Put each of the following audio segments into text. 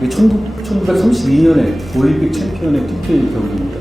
이게 1932년에 올림픽 챔피언의 투표인 경기입니다.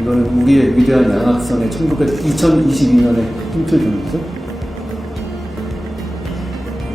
이거는 우리의 위대한 양악선의 1900, 2022년에 힘틀 경기죠.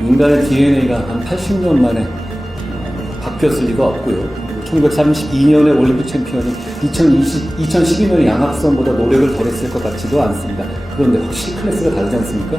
인간의 DNA가 한 80년 만에 어, 바뀌었을 리가 없고요. 1932년에 올림픽 챔피언이 2020, 2012년에 양악선보다 노력을 덜 했을 것 같지도 않습니다. 그런데 확실히 클래스가 다르지 않습니까?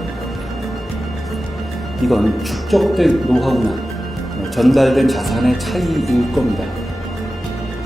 이건 축적된 노하우나 어, 전달된 자산의 차이일 겁니다.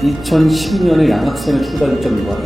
2012년의 양악선의 출발점과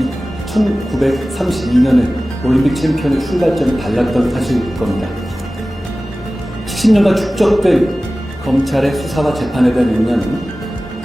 1932년의 올림픽 챔피언의 출발점이 달랐던 사실일 겁니다. 70년간 축적된 검찰의 수사와 재판에 대한 역량은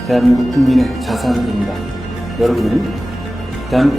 대한민국 국민의 자산입니다. 여러분은 대한민국